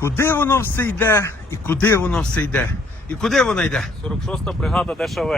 Куди воно все йде і куди воно все йде? І куди воно йде? 46-та бригада ДШВ.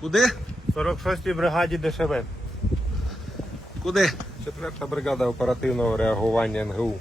Куди? 46-й бригаді ДШВ. Куди? Четверта бригада оперативного реагування НГУ.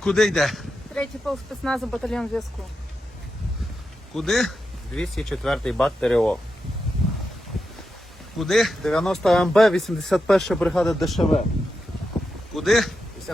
Куди йде? Третій полк спецназу батальйон зв'язку. Куди? 204-й бат ТРО. Куди? 90 МБ, 81 бригада ДШВ. Куди?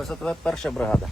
81 бригада.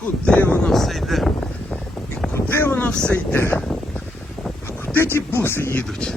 Куди воно все йде? І куди воно все йде? А куди ті буси їдуть?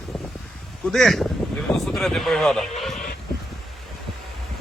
Куди? 93 бригада.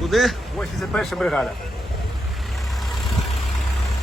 Куди? 81 бригада.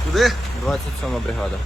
Куди? 27 бригада.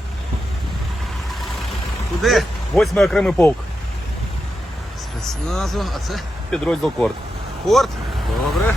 Куди? 8-й окремий полк. Спецназу, а це? Підрозділ Корт. Порт? Добре.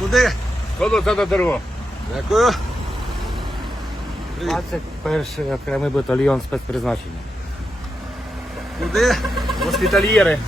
Куди? 120 дерево. Дякую. 21 окремий батальйон спецпризначення. Куди? Госпітальєри.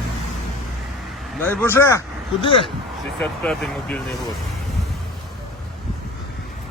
Дай Боже! Куди? 65-й мобільний гост.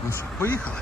Ну що, поїхали.